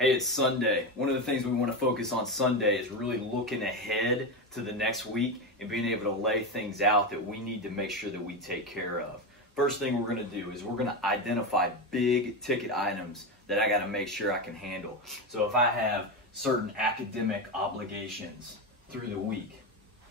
Hey, it's Sunday. One of the things we want to focus on Sunday is really looking ahead to the next week and being able to lay things out that we need to make sure that we take care of. First thing we're going to do is we're going to identify big ticket items that I got to make sure I can handle. So if I have certain academic obligations through the week,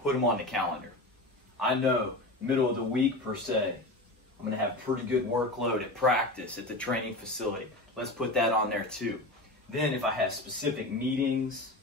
put them on the calendar. I know middle of the week per se, I'm going to have pretty good workload at practice at the training facility. Let's put that on there too. Then if I have specific meetings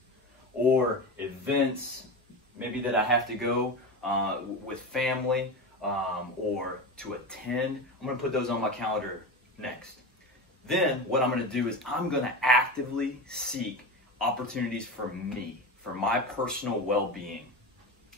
or events, maybe that I have to go uh, with family um, or to attend, I'm going to put those on my calendar next. Then what I'm going to do is I'm going to actively seek opportunities for me, for my personal well-being.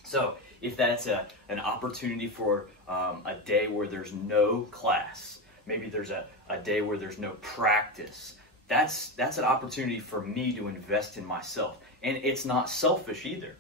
So if that's a, an opportunity for um, a day where there's no class, maybe there's a, a day where there's no practice, that's that's an opportunity for me to invest in myself. And it's not selfish either.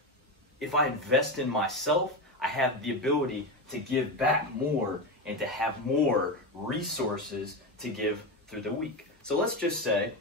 If i invest in myself i have the ability to give back more and to have more resources to give through the week. So let's just say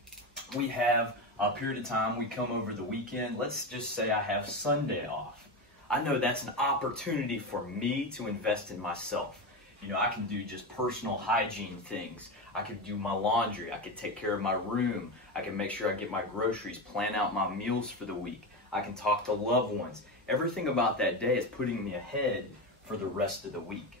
we have a period of time we come over the weekend. Let's just say i have sunday off. I know that's an opportunity for me to invest in myself you know i can do just personal hygiene things I could do my laundry. I could take care of my room. I can make sure I get my groceries, plan out my meals for the week. I can talk to loved ones. Everything about that day is putting me ahead for the rest of the week.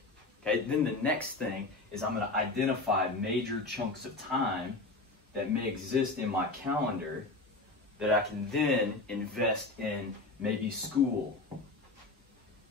Okay, then the next thing is I'm going to identify major chunks of time that may exist in my calendar that I can then invest in maybe school,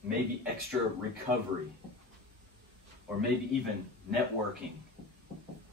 maybe extra recovery, or maybe even networking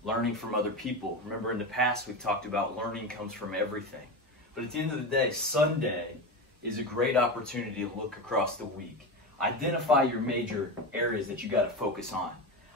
learning from other people. Remember in the past we talked about learning comes from everything. But at the end of the day, Sunday is a great opportunity to look across the week. Identify your major areas that you got to focus on.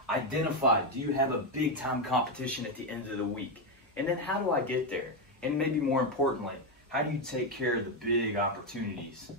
Identify, do you have a big time competition at the end of the week? And then how do I get there? And maybe more importantly, how do you take care of the big opportunities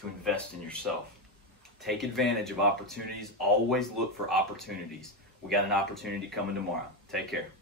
to invest in yourself? Take advantage of opportunities. Always look for opportunities. We got an opportunity coming tomorrow. Take care.